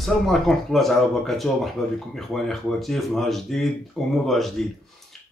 السلام عليكم ورحمة الله تعالى وبركاته. مرحبا بكم إخواني أخواتي في نهار جديد وموضوع جديد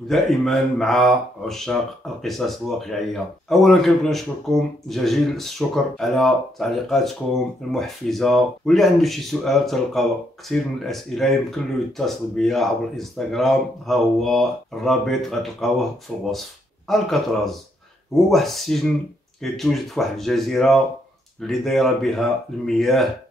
ودائما مع عشاق القصص الواقعية. أولا كنبغي نشكركم جزيل الشكر على تعليقاتكم المحفزة واللي عنده شي سؤال تلقى كثير من الأسئلة يمكن له يتصل بيا عبر الإنستغرام. ها هو الرابط غتلقاوه في الوصف. الكاتراز هو واحد السجن كيتوجد في واحد الجزيرة اللي دايرة بها المياه.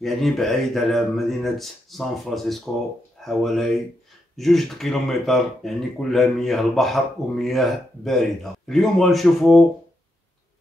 يعني بعيد على مدينة سان فرانسيسكو حوالي جوج كيلومتر يعني كلها مياه البحر ومياه باردة. اليوم غنشوفو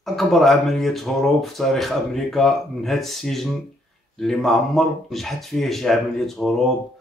أكبر عملية هروب في تاريخ أمريكا من هاد السجن اللي ما عمر نجحت فيه شي عملية هروب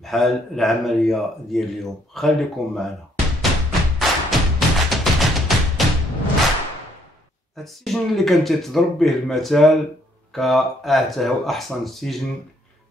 بحال العملية ديال اليوم. خليكم معنا. هاد السجن اللي كان تضرب به المثال كأعتى وأحسن سجن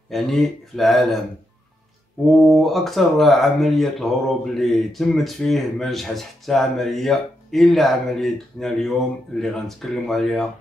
يعني في العالم. وأكثر عملية الهروب اللي تمت فيه ما نجحت حتى عملية إلا عمليتنا اليوم اللي غنتكلموا عليها.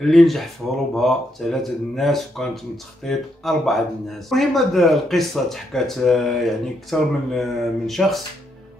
اللي نجح في هروبها ثلاثة الناس وكانت من تخطيط أربعة الناس. المهم هاد القصة تحكات يعني أكثر من من شخص.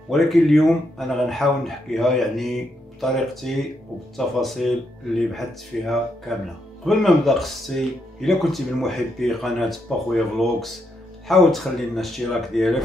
ولكن اليوم أنا غنحاول نحكيها يعني بطريقتي وبالتفاصيل اللي بحثت فيها كاملة. قبل ما نبدا قصتي إلا كنتي من محبي قناة باخويا Vlogs حاول تخلي لنا اشتراك ديالك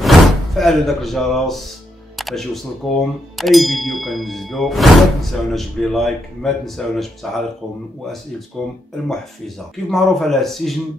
فعلوا داك الجرس باش يوصلكم أي فيديو كنزلو ما تنساوناش بلي like ما تنساوناش بتعاليقكم وأسئلتكم المحفزة. كيف معروف على السجن؟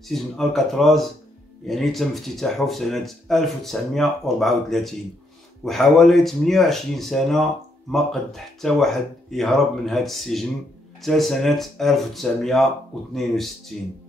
سجن ألكاتراز يعني تم افتتاحه في سنة 1934 وحوالي 28 سنة ما قد حتى واحد يهرب من هذا السجن. حتى سنه 1962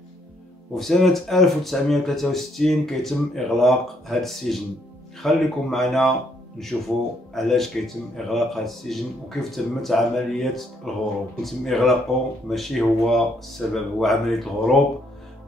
وفي سنة 1963 كيتم إغلاق هذا السجن خليكم معنا نشوفوا علاش كيتم إغلاق هذا السجن وكيف تمت عملية الهروب يتم إغلاقه ماشي هو السبب هو عملية الهروب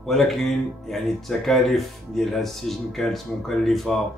ولكن يعني التكاليف ديال هذا السجن كانت مكلفة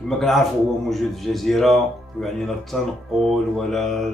كما كنعرفوا هو موجود في جزيرة يعني لا التنقل ولا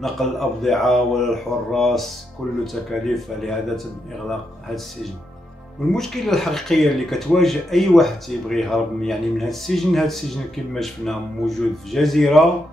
نقل الأبضعة ولا الحراس كل تكاليف لهذا تم إغلاق هذا السجن. والمشكلة الحقيقية اللي كتواجه أي واحد تيبغي يهرب يعني من هذا السجن هذا السجن كما شفنا موجود في جزيره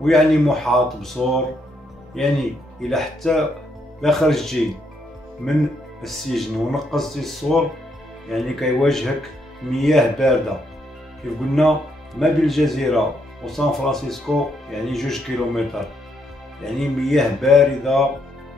ويعني محاط بسور يعني إلى حتى لا خرجتي من السجن ونقصتي السور يعني كيواجهك مياه باردة. كيف قلنا ما بين الجزيرة وسان فرانسيسكو يعني جوج كيلومتر. يعني مياه باردة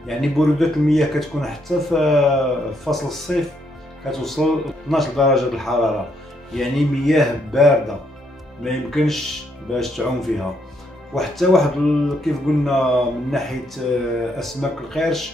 يعني بروده المياه كتكون حتى في فصل الصيف كتوصل 12 درجة الحرارة. يعني مياه باردة ما يمكنش باش تعوم فيها. وحتى واحد كيف قلنا من ناحية آه، أسماك القرش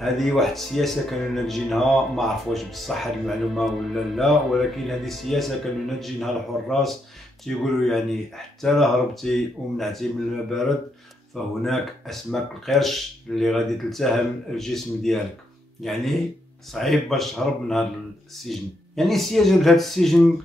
هذه واحد السياسة كانوا ناجينها ما عرف واش بصح المعلومة ولا لا ولكن هذه السياسة كانوا ناجينها الحراس تيقولوا يعني حتى لا هربتي ومنعتي من الماء بارد فهناك أسماك القرش اللي غادي تلتهم الجسم ديالك. يعني صعيب باش تهرب من هذا السجن. يعني السياجة ديال هذا السجن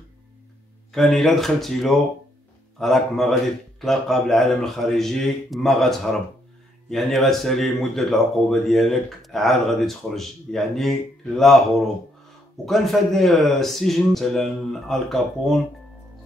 كان إلا دخلتي له راك ما غادي تلاقى بالعالم الخارجي ما غتهرب. يعني غتسالي مدة العقوبة ديالك عاد غادي تخرج. يعني لا هروب. وكان في هذا السجن مثلا الكابون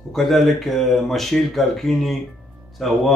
وكذلك ماشيل كالكيني هو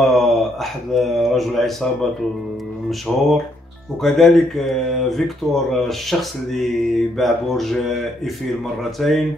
أحد رجل العصابات المشهور وكذلك آه، فيكتور آه، الشخص اللي باع برج إيفيل مرتين.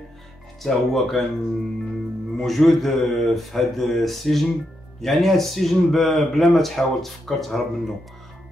حتى هو كان موجود آه، في هذا السجن. يعني هذا السجن بلا ما تحاول تفكر تهرب منه.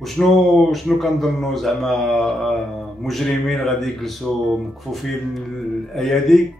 وشنو شنو كنظنوا زعما مجرمين غادي يجلسوا مكفوفين الأيادي؟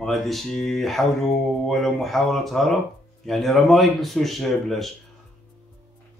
ما غاديش يحاولوا ولا محاولة هرب يعني راه ما غيجلسوش بلاش.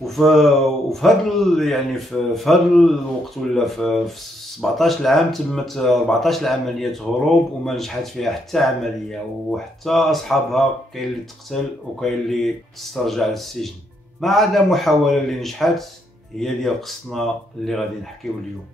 وفي وفي هذا يعني في, في هذا الوقت ولا في, في 17 عام تمت 14 عملية هروب وما نجحت فيها حتى عملية وحتى أصحابها كاين اللي تقتل وكاين اللي تسترجع للسجن. ما عدا محاولة اللي نجحت هي ديال قصتنا اللي غادي نحكيو اليوم.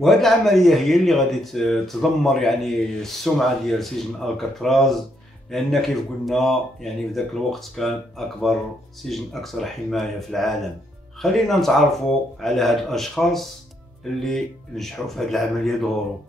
وهذه العملية هي اللي غادي تدمر يعني السمعة ديال سجن الكاتراز. لأن كيف قلنا يعني في ذاك الوقت كان أكبر سجن أكثر حماية في العالم. خلينا نتعرفوا على هاد الأشخاص اللي نجحوا في هاد العملية الهروب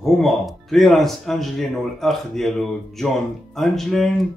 هما كليرانس أنجلين والأخ ديالو جون أنجلين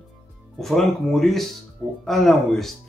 وفرانك موريس وألان ويست.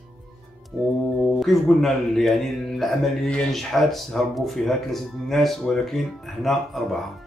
وكيف قلنا يعني العملية نجحت هربوا فيها ثلاثة الناس ولكن هنا أربعة.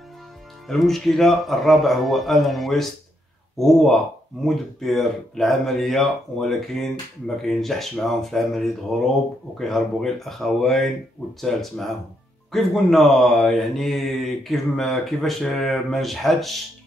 المشكلة الرابع هو ألان ويست وهو مدبر العملية ولكن ما كينجحش معاهم في عمليه الهروب وكيهربوا غير الأخوين والثالث معاهم. كيف قلنا يعني كيف ما كيفاش ما نجحتش؟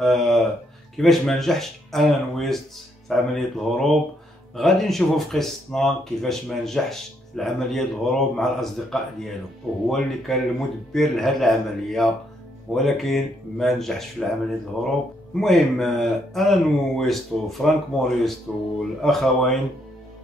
آه كيفاش ما نجحش؟ الان ويست في عملية الهروب. غادي نشوفوا في قصتنا كيفاش ما نجحش في العملية الهروب مع الأصدقاء ديالو. وهو اللي كان المدبر لهذه العملية ولكن ما نجحش في عمليه الهروب. المهم الان ويست وفرانك موريست والأخوين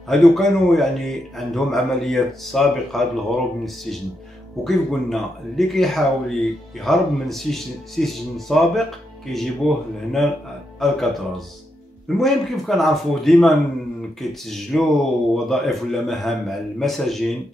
هادو كانوا يعني عندهم عمليات سابقة للهروب من السجن. وكيف قلنا اللي كيحاول يهرب من سجن سابق كيجيبوه لهنا الكاتراز. المهم كيف كنعرفوا ديما كيتسجلوا وظائف ولا مهام مع المساجين؟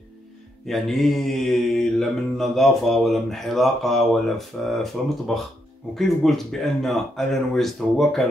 يعني لا من النظافة ولا من حلاقة ولا في المطبخ. وكيف قلت بأن ألان ويست هو كان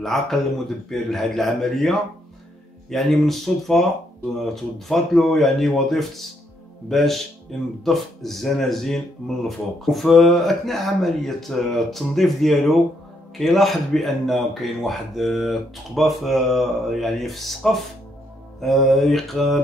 العقل المدبر لهذه العملية؟ يعني من الصدفة توظفت له يعني وظيفة باش ينظف الزنازين من الفوق. وفي أثناء عملية التنظيف ديالو كيلاحظ بأن كاين واحد الثقبه في يعني في السقف.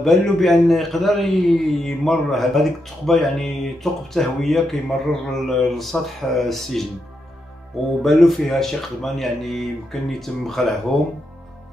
بان له بأن يقدر يمر هذيك الثقبه يعني ثقب تهويه كيمرر لسطح السجن. وبان له فيها شي قضبان يعني يمكن يتم خلعهم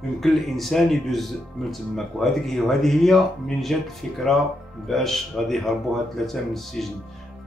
يمكن الإنسان يدوز من تماك. وهذيك هي وهذه هي من جات الفكرة باش غادي يهربوها ثلاثة من السجن.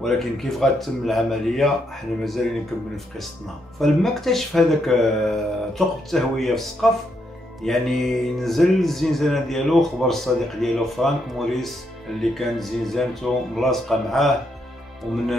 ولكن كيف غتتم العملية حنا مازال نكمل في قصتنا. فلما اكتشف هذاك ثقب التهوية في السقف يعني نزل الزنزانة ديالو خبر الصديق ديالو فرانك موريس اللي كانت زنزانته ملاصقة معاه ومن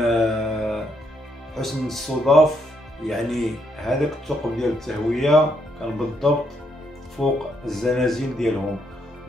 حسن الصدف يعني هذاك الثقب ديال التهوية كان بالضبط فوق الزنازين ديالهم.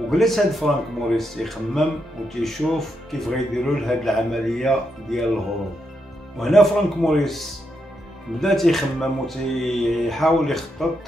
وجلس هاد فرانك موريس يخمم وتيشوف كيف غيديروا لهاد العملية ديال الهروب. وهنا فرانك موريس بدا تيخمم وتيحاول يخطط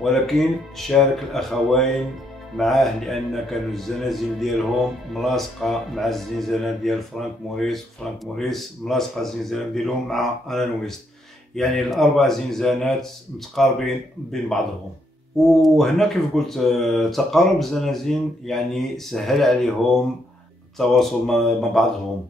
ولكن شارك الأخوين معاه لأن كانوا الزنازين ديالهم ملاصقة مع الزنزانة ديال فرانك موريس وفرانك موريس ملاصقة الزنزانة ديالهم مع ألان ويست. يعني الأربع زنزانات متقاربين بين بعضهم. وهنا كيف قلت آه، تقارب الزنازين يعني سهل عليهم التواصل مع بعضهم.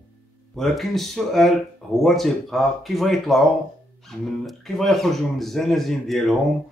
ولكن السؤال هو تيبقى كيف غيطلعوا من كيف غيخرجوا من الزنازين ديالهم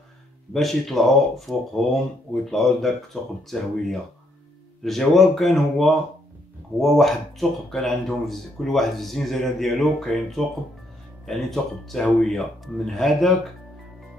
باش يطلعوا فوقهم ويطلعوا لداك ثقب التهوية؟ الجواب كان هو هو واحد الثقب كان عندهم كل واحد في الزنزانة ديالو كاين ثقب يعني ثقب التهوية من هذاك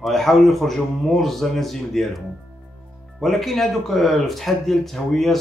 غيحاولوا يخرجوا مور الزنازين ديالهم. ولكن هذوك الفتحات ديال التهوية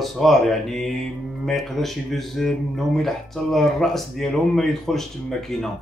صغار يعني ما يقدرش يدوز منهم إلى حتى الرأس ديالهم ما يدخلش تما كاينة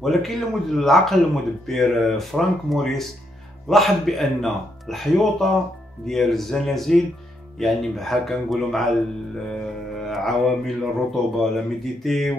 ولكن العقل المدبر فرانك موريس لاحظ بأن الحيوطة ديال الزنازين يعني بحال كنقولوا مع عوامل الرطوبة لاميديتي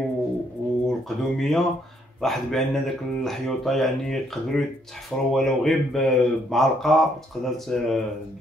والقدومية لاحظ بأن داك الحيوطة يعني يقدروا يتحفروا ولو غير بمعلقه تقدر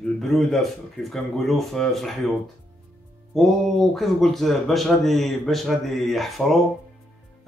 البرودة كيف كنقولوا في الحيوط. وكيف قلت باش غادي باش غادي يحفروا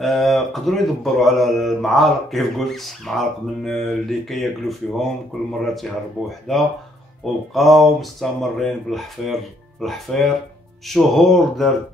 آه قدروا يدبروا على المعالق كيف قلت معالق من اللي كياكلوا فيهم كل مرة تيهربوا وحدة وبقاو مستمرين بالحفير بالحفير. شهور دارت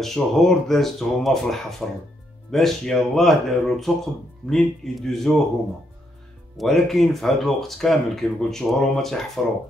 شهور دازتهما في الحفر. باش يلاه داروا ثقب منين يدوزوه هما. ولكن في هذا الوقت كامل كيف قلت شهور هما تيحفروا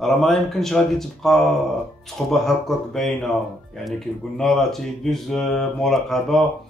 راه ما يمكنش غادي تبقى ثقبه هكاك باينة. يعني كيف قلنا راه تيدوز مراقبه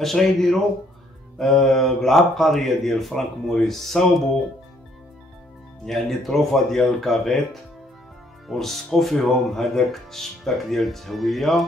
اش غيديروا آه بالعبقرية ديال فرانك موريس صاوبوا يعني طروفة ديال الكاغيط ولصقوا فيهم هذاك الشباك ديال التهوية.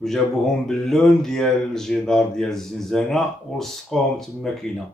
وجابوهم باللون ديال الجدار ديال الزنزانة ولصقوهم تما كاينة.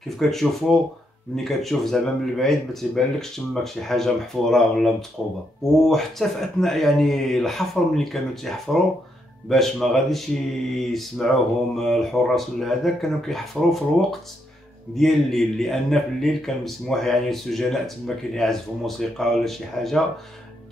كيف كتشوفوا ملي كتشوف زعما من البعيد ما تيبانلكش تماك شي حاجة محفورة ولا مثقوبه وحتى في أثناء يعني الحفر ملي كانوا تيحفروا باش ما غاديش يسمعوهم الحراس ولا هذا كانوا كيحفروا في الوقت ديال الليل. لأن في الليل كان مسموح يعني السجناء تما كاين يعزفوا موسيقى ولا شي حاجة.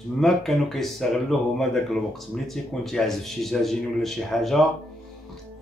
تما كانوا كيستغلوا هما داك الوقت. ملي تيكون تيعزف شي سجين ولا شي حاجة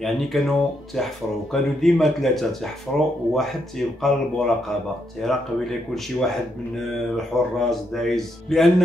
يعني كانوا تيحفروا. كانوا ديما ثلاثة تيحفروا وواحد تيبقى للمراقبة. تيراقب إلا يكون شي واحد من الحراس دايز. لأن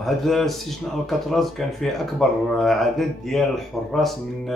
هذا السجن الكاتراز كان فيه أكبر عدد ديال الحراس من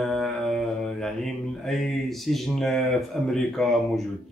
يعني من أي سجن في أمريكا موجود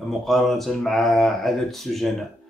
مقارنة مع عدد السجناء.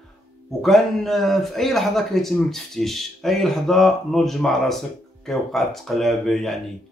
وكان في أي لحظة كيتم التفتيش أي لحظة نوض مع راسك كيوقع التقلاب يعني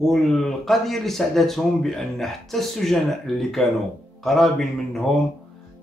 والقضية اللي ساعدتهم بأن حتى السجناء اللي كانوا قرابين منهم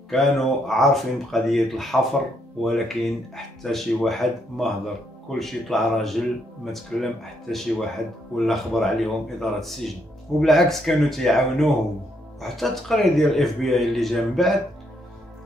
كانوا عارفين بقضية الحفر ولكن حتى شي واحد ما هضر. كل شي طلع راجل ما تكلم حتى شي واحد ولا خبر عليهم إدارة السجن. وبالعكس كانوا تيعاونوهم. وحتى التقرير ديال ال FBI اللي جا من بعد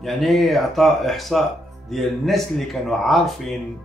يعني عطى إحصاء ديال الناس اللي كانوا عارفين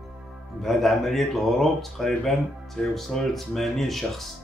بهذا عملية الهروب تقريبا توصل ل 80 شخص.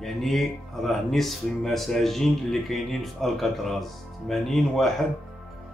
يعني راه نصف المساجين اللي كاينين في الكاتراز. 80 واحد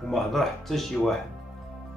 وما هضر حتى شي واحد.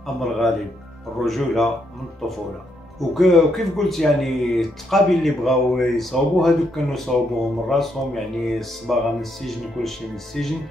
أمر غالب. الرجولة من الطفولة. وكيف قلت يعني التقابل اللي بغاو يصاوبوا هذوك كانوا يصاوبوهم من راسهم. يعني الصباغة من السجن كل شيء من السجن.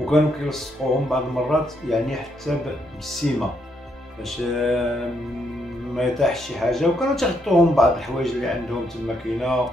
وكانوا كيلصقوهم بعض المرات يعني حتى بالسيمه باش ما يطيحش شي حاجة. وكانوا تيغطوهم بعض الحوايج اللي عندهم تما كاينة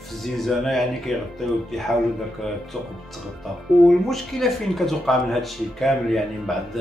في الزنزانة يعني كيغطيو كيحاولوا داك الثقب تغطى والمشكلة فين كتوقع من هذا الشيء كامل؟ يعني من بعد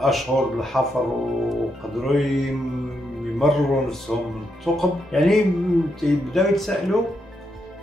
أشهر الحفر وقدروا يمرروا نفسهم من الثقب يعني تيبداو يتسائلوا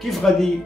كيف غادي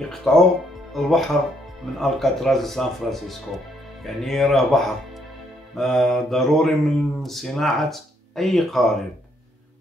يقطعوا البحر من الكاتراز لسان فرانسيسكو؟ يعني راه بحر. ضروري من صناعة أي قارب.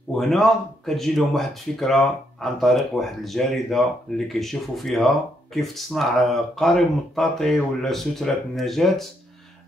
وهنا كتجي لهم واحد الفكرة عن طريق واحد الجريدة اللي كيشوفوا فيها كيف تصنع قارب مطاطي ولا سترة النجاة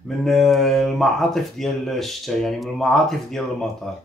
من المعاطف ديال الشتاء يعني من المعاطف ديال المطار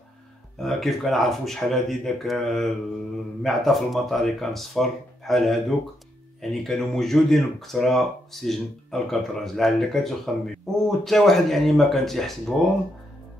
آه، كيف كنعرفوا شحال هادي داك المعطف المطاري كان صفر بحال هادوك. يعني كانوا موجودين بكثرة في سجن الكاتراز لعلك تخمن وتا واحد يعني ما كان تيحسبهم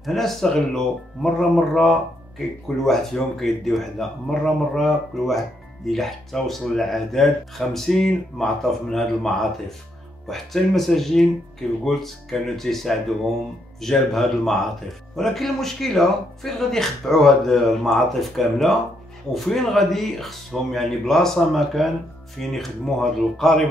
هنا استغلوا مرة مرة كل واحد فيهم كيدي وحدة. مرة مرة كل واحد إلى حتى وصل لعدد خمسين معطف من هاد المعاطف. وحتى المساجين كيف قلت كانوا تيساعدوهم في جلب هاد المعاطف. ولكن المشكلة فين غادي يخبعوا هاد المعاطف كاملة؟ وفين غادي خصهم يعني بلاصة مكان فين يخدموا هاد القارب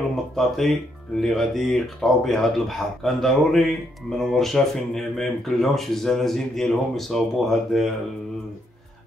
المطاطي اللي غادي يقطعوا به هذا البحر. كان ضروري من ورشة فين ما يمكن لهمش الزنازين ديالهم يصاوبوا هذا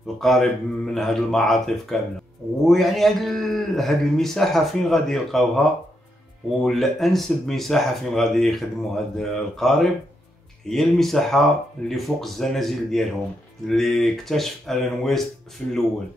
القارب من هذه المعاطف كاملة. ويعني هاد هاد المساحة فين غادي يلقاوها ولا أنسب مساحة فين غادي يخدموا هاد القارب هي المساحة اللي فوق الزنازل ديالهم اللي اكتشف الان ويست في الأول.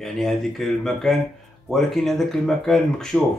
يعني هذيك المكان ولكن هذاك المكان مكشوف.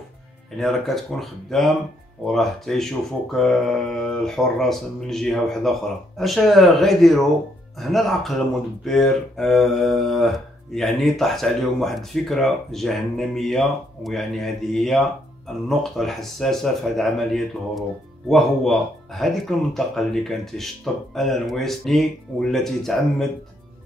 يعني راك كتكون خدام وراه تيشوفوك آه، الحراس من جهة واحدة أخرى. أش غيديروا هنا العقل المدبر آه يعني طاحت عليهم واحد الفكرة جهنمية ويعني هذه هي النقطة الحساسة في هذه عملية الهروب. وهو هذيك المنطقة اللي كانت تشطب آلان ويست والتي تعمد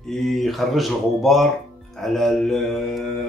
يخرج الغبار على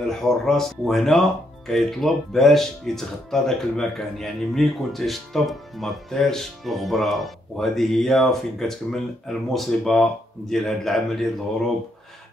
الحراس وهنا كيطلب باش يتغطى داك المكان. يعني ملي يكون تيشطب ما طيرش الغبرة. وهذه هي فين كتكمل المصيبة ديال هاد العملية الهروب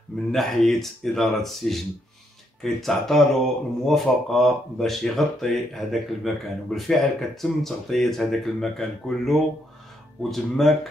من ناحية إدارة السجن. كيتعطى الموافقة باش يغطي هذاك المكان. وبالفعل كتم تغطية هذاك المكان كله. وتماك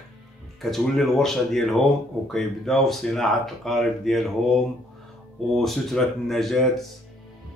كتولي الورشة ديالهم. وكيبداو في صناعة القارب ديالهم. وسترة النجاة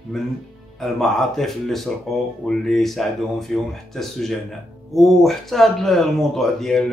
من المعاطف اللي سرقوا واللي ساعدوهم فيهم حتى السجناء. وحتى هذا الموضوع ديال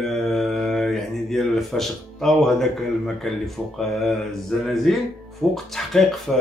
يعني ديال فاش غطاو هذاك المكان اللي فوق الزنازين فوق التحقيق في,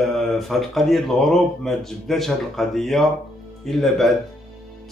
هذه القضية الهروب ما تجبداتش هذه القضية إلا بعد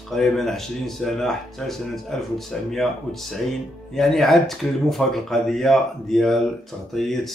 تقريبا 20 سنة حتى سنة 1990 يعني عاد تكلموا في هذه القضية ديال تغطية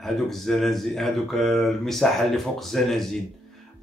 هذوك الزنازين هذوك المساحة اللي فوق الزنازين.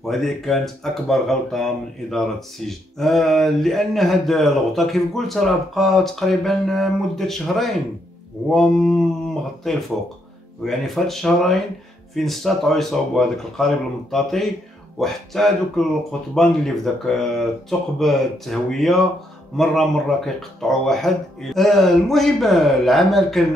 وهذه كانت أكبر غلطة من إدارة السجن. آه لأن هذا الغطاء كيف قلت راه بقى تقريبا مدة شهرين. هو مغطي الفوق. ويعني في هاد الشهرين فين استطاعوا يصاوبوا هذاك القارب المطاطي وحتى دوك القضبان اللي في ذاك الثقب التهوية مرة مرة كيقطعوا واحد. آه المهم العمل كان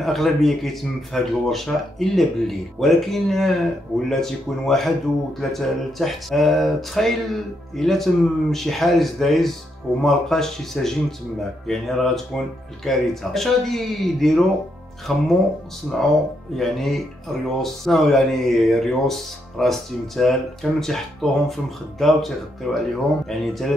أغلبية كيتم في هذه الورشة إلا بالليل ولكن آه ولا تيكون واحد وثلاثه لتحت. آه تخيل إلا تم شي حارس دايز وما لقاش شي سجين تماك يعني راه غتكون الكارثة. اش غادي يديروا؟ خمو صنعوا يعني ريوس صنعوا يعني ريوس راس تمثال. كانوا تيحطوهم في المخدة وتيغطيو عليهم. يعني حتى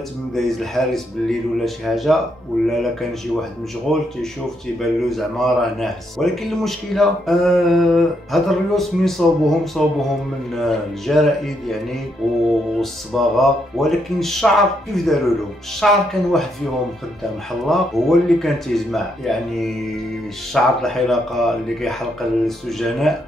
تم دايز الحارس بالليل ولا شي حاجة ولا لا كان شي واحد مشغول تيشوف تيبان له زعما راه ناعس ولكن المشكلة آه هاد الريوس ملي صوبوهم صوبوهم من الجرائد يعني والصباغة. ولكن الشعر كيف داروا له الشعر كان واحد فيهم خدام حلاق هو اللي كان تيجمع. يعني الشعر الحلاقة اللي كيحلق السجناء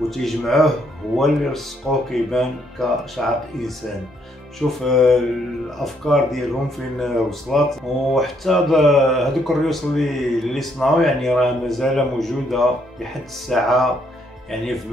وتيجمعوه هو اللي رسقوه كيبان كشعر إنسان. شوف الأفكار ديالهم فين وصلت. وحتى هذوك الريوس اللي اللي صنعوا يعني راه مازال موجودة لحد الساعة يعني في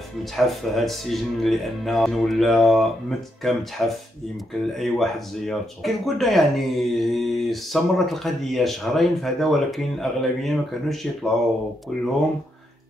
في متحف هذا السجن لأن ولا كمتحف يمكن لأي واحد زيارته. كيف قلنا يعني استمرت القضية شهرين في هذا ولكن الاغلبيه ما كانوش يطلعوا كلهم.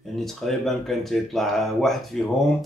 يعني تقريبا كان تيطلع واحد فيهم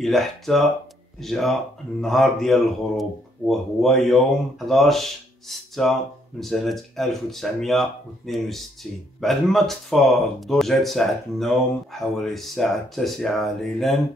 إلى حتى جاء النهار ديال الهروب وهو يوم 11 6 من سنة 1962 بعد ما تطفى الضوء جات ساعة النوم حوالي الساعة التاسعة ليلا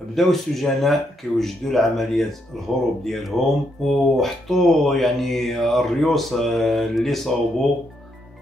بداو السجناء كيوجدوا لعملية الهروب ديالهم وحطوا يعني الريوس اللي صوبوا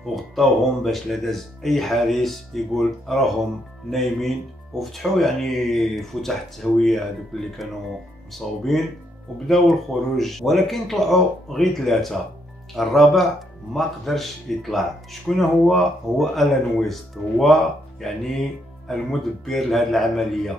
وغطاوهم باش لا داز أي حارس يقول راهم نايمين. وفتحوا يعني فتح التهوية هذوك اللي كانوا مصوبين وبداو الخروج. ولكن طلعوا غير ثلاثة. الرابع ما قدرش يطلع. شكون هو؟ هو ألان ويست. هو يعني المدبر لهذه العملية.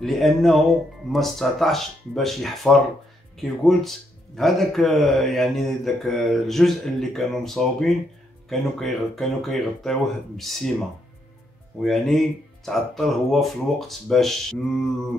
لأنه ما استطاعش باش يحفر. كي قلت هذاك يعني ذاك الجزء اللي كانوا مصوبين كانوا كانوا كيغطيوه بالسيما ويعني تعطل هو في الوقت باش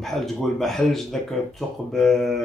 بحال تقول ما حلش داك الثقب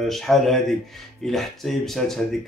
شحال هذه إلى حتى يبسات هذيك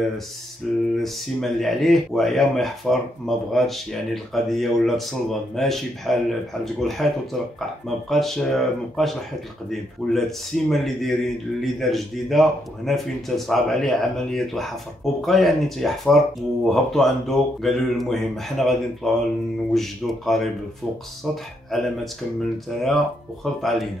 السيمة اللي عليه وعيا ما يحفر ما بغاتش يعني القضية ولا تصلبه ماشي بحال بحال تقول حيط وترقع. ما بقاتش ما بقاش الحيط القديم. ولات السيمة اللي دايرين اللي دار جديدة وهنا فين تصعب عليه عملية الحفر. وبقى يعني تيحفر وهبطوا عنده قالوا له المهم حنا غادي نطلعوا نوجدوا القارب فوق السطح على ما تكمل نتايا وخلط علينا.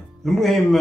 المهم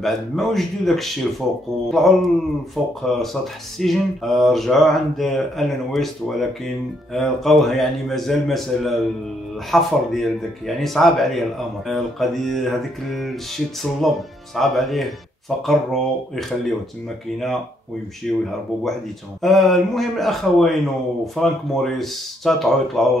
بعد ما وجدوا داك الشيء الفوق وطلعوا فوق سطح السجن رجعوا عند الان ويست ولكن لقاوه يعني مازال مسألة الحفر ديال داك يعني صعب عليه الأمر. القضية هذيك الشيء تصلب صعب عليه. فقرروا يخليوه تما كينا ويمشيو يهربوا بوحديتهم آه المهم الأخوين وفرانك موريس استطاعوا يطلعوا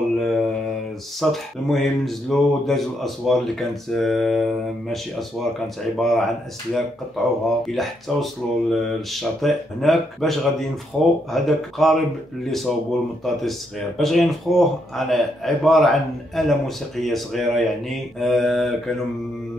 للسطح المهم نزلوا دازوا الأسوار اللي كانت آه ماشي أسوار كانت عبارة عن أسلاك قطعوها إلى حتى وصلوا للشاطئ. هناك باش غادي ينفخوا هذاك القارب اللي صوبوا المطاطي الصغير. باش غينفخوه على عبارة عن آلة موسيقية صغيرة يعني آه كانوا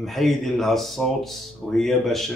محيدين لها الصوت وهي باش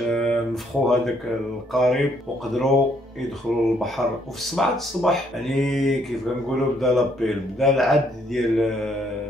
نفخوا هذاك القارب وقدروا يدخلوا للبحر. وفي السبعة الصباح يعني كيف كنقولوا بدا l'appel بدا العد ديال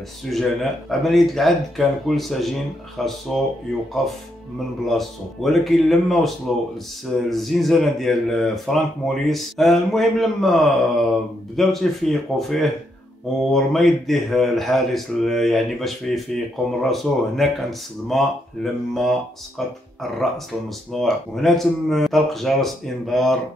السجناء. عملية العد كان كل سجين خاصو يوقف من بلاصتو. ولكن لما وصلوا للزنزانة ديال فرانك موريس المهم لما بداو تيفيقوا فيه ورمى يديه الحارس يعني باش يقوم راسو هنا كانت الصدمة لما سقط الرأس المصنوع. وهنا تم طلق جرس إنذار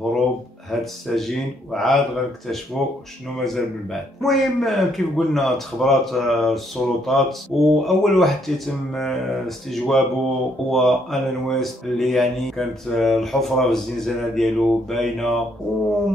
هروب هاد السجين وعاد غنكتشفوا شنو مازال من بعد. المهم كيف قلنا تخبرات السلطات. وأول واحد تيتم استجوابه هو آلان ويست اللي يعني كانت الحفرة في الزنزانه ديالو باينة. و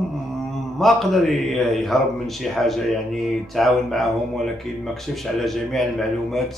ما قدر يهرب من شي حاجة يعني تعاون معهم ولكن ما كشفش على جميع المعلومات.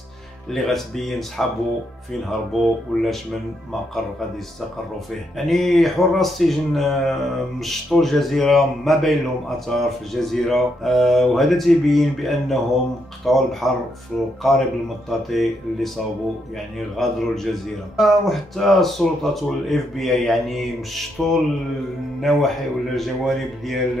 اللي غتبين صحابو فين هربوا ولا من مقر غادي يستقروا فيه. يعني حراس السجن آه، مشطوا الجزيرة ما بان لهم أثار في الجزيرة. آه، وهذا تيبين بأنهم قطعوا البحر في القارب المطاطي اللي صاوبوا يعني غادروا الجزيرة. آه، وحتى السلطات وال FBI يعني مشطوا النواحي ولا الجوانب ديال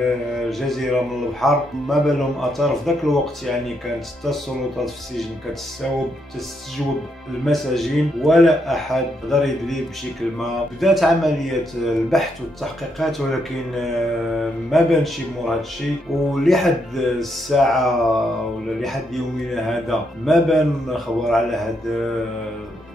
الجزيرة من البحر. ما بان لهم أثار في ذاك الوقت يعني كانت حتى السلطات في السجن كتستوب تستجوب المساجين ولا أحد قدر يدلي بشكل ما. بدأت عملية البحث والتحقيقات ولكن آه، ما بان مور هذا الشيء ولحد الساعة ولا لحد يومنا هذا ما بان خبر على هاد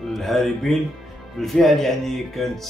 الهاربين. بالفعل يعني كانت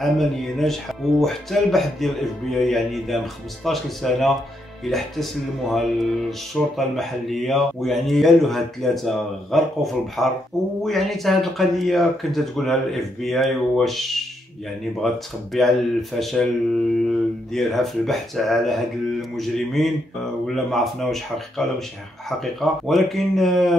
عملية ناجحة. وحتى البحث ديال ال FBI يعني دام 15 سنه إلى حتى سلموها للشرطه المحلية ويعني قالوا هاد ثلاثة غرقوا في البحر. ويعني حتى هاد القضية كنت تقولها لل FBI واش يعني بغات تخبي على الفشل ديالها في البحث على هاد المجرمين ولا ما عرفنا واش حقيقة ولا مش حقيقة. ولكن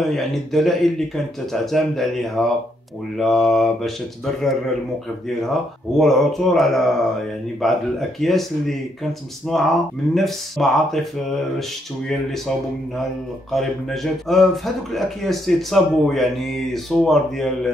يعني الدلائل اللي كانت تعتمد عليها ولا باش تبرر الموقف ديالها هو العثور على يعني بعض الأكياس اللي كانت مصنوعة من نفس معاطف الشتوية اللي صابوا منها القريب النجاه آه، في هذوك الأكياس تصابوا يعني صور ديال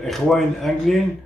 الاخوين الانجلين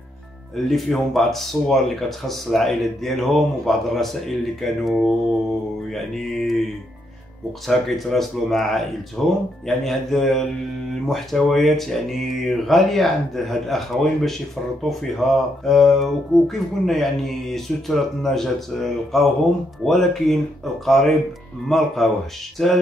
اللي فيهم بعض الصور اللي كتخص العائلات ديالهم وبعض الرسائل اللي كانوا يعني وقتها كيتراسلوا مع عائلتهم. يعني هاد المحتويات يعني غالية عند هاد الأخوين باش يفرطوا فيها. آه وكيف قلنا يعني سترة النجاة لقاوهم ولكن القريب ما لقاوهش. حتى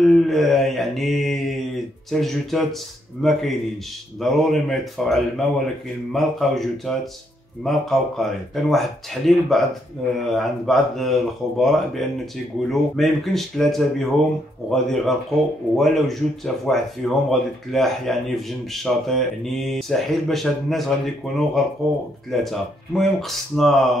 يعني حتى الجثات ما كاينينش. ضروري ما يطفوا على الماء ولكن ما لقاو جثات ما لقاو قريب كان واحد التحليل بعد آه عند بعض الخبراء بأن تيقولوا ما يمكنش ثلاثة بهم وغادي يغرقوا ولا وجود في واحد فيهم غادي تلاح يعني في جنب الشاطئ. يعني مستحيل باش هاد الناس غادي يكونوا غرقوا ثلاثة المهم قصنا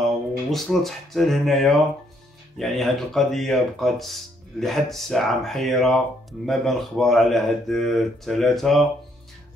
وصلت حتى لهنايا. يعني هاد القضية بقات لحد الساعة محيرة ما بان أخبار على هاد الثلاثه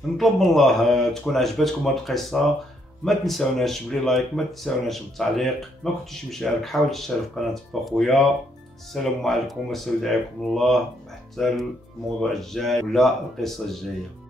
نطلب من الله تكون عجبتكم هاد القصة. ما تنساوناش بلي لايك ما تنساوناش بالتعليق. ما كنتيش مشارك حاول تشترك في قناة بخويا السلام عليكم عليكم الله. حتى الموضوع الجاي ولا القصة الجاية.